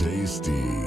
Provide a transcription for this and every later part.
tasty.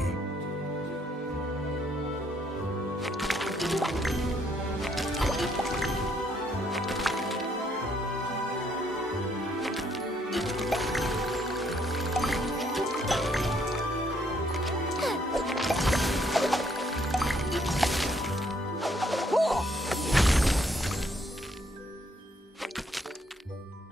you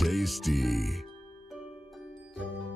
tasty. Hmm.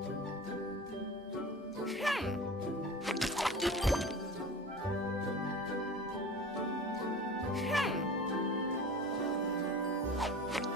Hmm.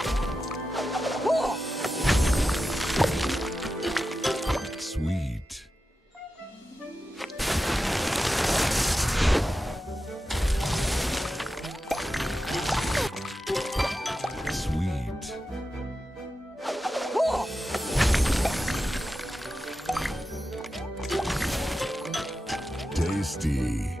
Tasty.